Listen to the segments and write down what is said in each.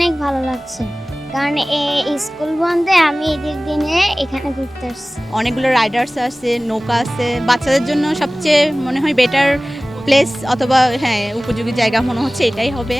অনেক ভালো লাগছে। কারণ এই স্কুল বন্ধে আমি ঈদের দিনে এখানে ঘুরতে আসছি। অনেকগুলো রাইডার্স আছে নৌকা আছে বাচ্চাদের জন্য সবচেয়ে মনে হয় বেটার প্লেস অথবা হ্যাঁ উপযোগী জায়গা মনে হচ্ছে এটাই হবে।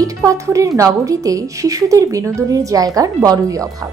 ইট পাথরের নগরীতে শিশুদের বিনোদনের জায়গার বড়ই অভাব।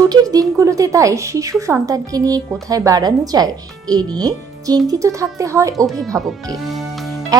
ছুটির দিনগুলোতে তাই শিশু সন্তানকে নিয়ে কোথায় বেড়ানো যায়, এ নিয়ে চিন্তিত থাকতে হয় অভিভাবককে।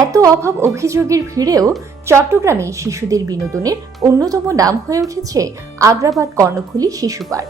এত অভাব অভিযোগের ভিড়েও চট্টগ্রামে শিশুদের বিনোদনের অন্যতম নাম হয়ে উঠেছে আগ্রাবাদ কর্ণফুলী শিশু পার্ক।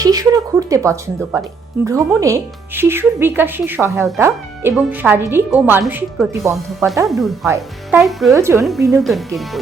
শিশুরা ঘুরতে পছন্দ করে। ভ্রমণে শিশুর বিকাশে সহায়তা এবং শারীরিক ও মানসিক প্রতিবন্ধকতা দূর হয়, তাই প্রয়োজন বিনোদন কেন্দ্র।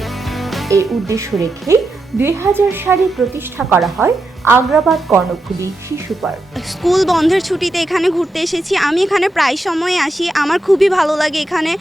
এই উদ্দেশ্য রেখেই দুই হাজার সালে প্রতিষ্ঠা করা হয় আগ্রাবাদ কর্ণফুলী শিশু পার্ক। স্কুল বন্ধের ছুটিতে এখানে ঘুরতে এসেছি। আমি এখানে প্রায় সময় আসি। আমার খুবই ভালো লাগে এখানে।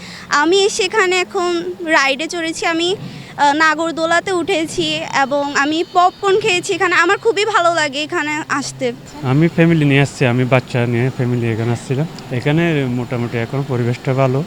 আমি এসে এখানে এখন রাইডে চড়েছি। আমি নাগরদোলাতে উঠেছি এবং আমি পপকর্ন খেয়েছি এখানে। আমার খুবই ভালো লাগে এখানে আসতে। আমি ফ্যামিলি নিয়ে আসছি। আমি বাচ্চা নিয়ে ফ্যামিলি এখানে আসছিলাম। এখানে মোটামুটি এখন পরিবেশটা ভালো।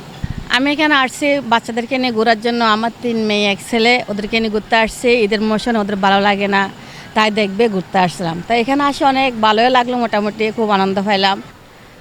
আমি এখানে আসছি বাচ্চাদেরকে নিয়ে ঘোরার জন্য। আমার তিন মেয়ে এক ছেলে ওদেরকে নিয়ে ঘুরতে আসছে। ঈদের মৌসুমে ওদের ভালো লাগে না তাই দেখবে ঘুরতে আসলাম। তাই এখানে আসে অনেক ভালোই লাগল মোটামুটি খুব আনন্দ পাইলাম।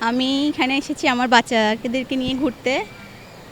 আমি এখানে এসেছি আমার বাচ্চাদেরকে নিয়ে ঘুরতে।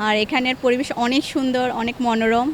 আর এখানের পরিবেশ অনেক সুন্দর অনেক মনোরম।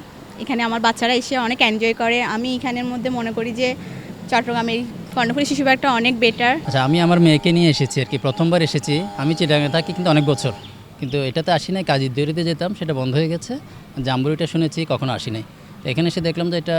এখানে আমার বাচ্চারা এসে অনেক এনজয় করে। আমি এখানের মধ্যে মনে করি যে চট্টগ্রামের কর্ণফুলী শিশু পার্কটা অনেক বেটার আচ্ছা আমি আমার মেয়েকে নিয়ে এসেছি আর কি প্রথমবার এসেছি। আমি চিটাগাঙে থাকি কিন্তু অনেক বছর। কিন্তু এটাতে আসি নাই, কাজের দেরিতে যেতাম, সেটা বন্ধ হয়ে গেছে। জাম্বুরিটা শুনেছি, কখনো আসি নাই। এখানে এসে দেখলাম যে এটা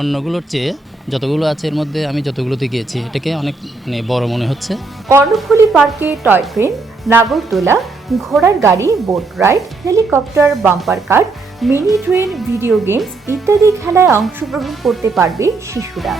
অন্যগুলোর চেয়ে যতগুলো আছে এর মধ্যে আমি যতগুলোতে গিয়েছি, এটাকে অনেক মানে বড় মনে হচ্ছে। কর্ণফুলী পার্কে টয় ট্রেন, নাগরদোলা, ঘোড়ার গাড়ি, boat ride, helicopter, bumper car mini train, video games ইত্যাদি খেলায় অংশগ্রহণ করতে পারবে শিশুরা।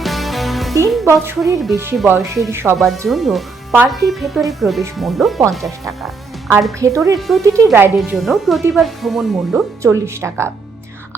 তিন বছরের বেশি বয়সের সবার জন্য পার্কের ভেতরে প্রবেশ মূল্য পঞ্চাশ টাকা। আর ভেতরের প্রতিটি রাইডের জন্য প্রতিবার ভ্রমণ মূল্য চল্লিশ টাকা।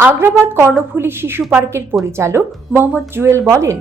আগ্রাবাদ কর্ণফুলী শিশু পার্কের পরিচালক মোহাম্মদ জুয়েল বলেন,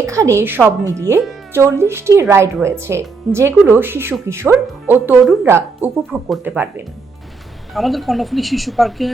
এখানে সব মিলিয়ে চল্লিশটি রাইড রয়েছে, যেগুলো শিশু কিশোর ও তরুণরা উপভোগ করতে পারবেন। আমাদের কর্ণফুলী শিশু পার্কে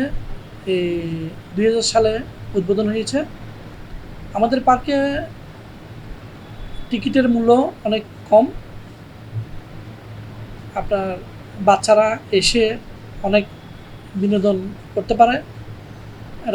দুই হাজার সালে উদ্বোধন হয়েছে। আমাদের পার্কে টিকিটের মূল্য অনেক কম। আপনার বাচ্চারা এসে অনেক বিনোদন করতে পারে।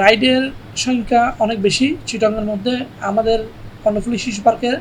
রাইডের সংখ্যা অনেক বেশি। চিটংয়ের মধ্যে আমাদের কর্ণফুলি শিশু পার্কে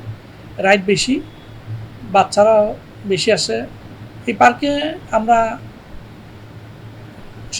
রাইড বেশি। বাচ্চারাও বেশি আসে। এই পার্কে আমরা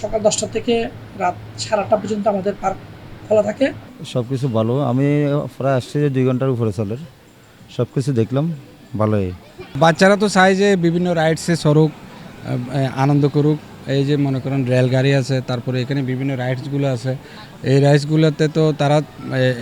সকাল দশটা থেকে রাত সাড়ে আটটা পর্যন্ত আমাদের পার্ক খোলা থাকে। সব কিছু ভালো। আমি প্রায় আসছি যে দুই ঘণ্টার উপরে চলে সব কিছু দেখলাম। ভালোই। বাচ্চারা তো চায় যে বিভিন্ন রাইডসে সরুক আনন্দ করুক। এই যে মনে করেন রেলগাড়ি আছে, তারপরে এখানে বিভিন্ন রাইডসগুলো আছে। এই রাইডসগুলোতে তো তারা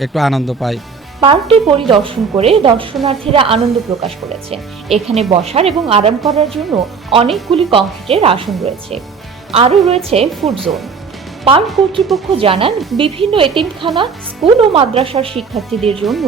একটু আনন্দ পায়। পার্কটি পরিদর্শন করে দর্শনার্থীরা আনন্দ প্রকাশ করেছেন এখানে বসার এবং আরাম করার জন্য অনেকগুলি কংক্রিটের আসন রয়েছে। আরও রয়েছে ফুড জোন পার্ক কর্তৃপক্ষ জানান, বিভিন্ন এতিমখানা, স্কুল ও মাদ্রাসার শিক্ষার্থীদের জন্য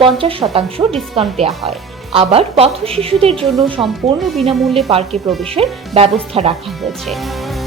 পঞ্চাশ শতাংশ ডিসকাউন্ট দেওয়া হয়। আবার পথ শিশুদের জন্য সম্পূর্ণ বিনামূল্যে পার্কে প্রবেশের ব্যবস্থা রাখা হয়েছে।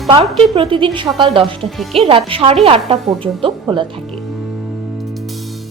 পার্কটি প্রতিদিন সকাল দশটা থেকে রাত সাড়ে আটটা পর্যন্ত খোলা থাকে।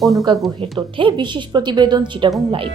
অনুকা গুহের তথ্যে বিশেষ প্রতিবেদন চিটাগং লাইভ।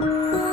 嗯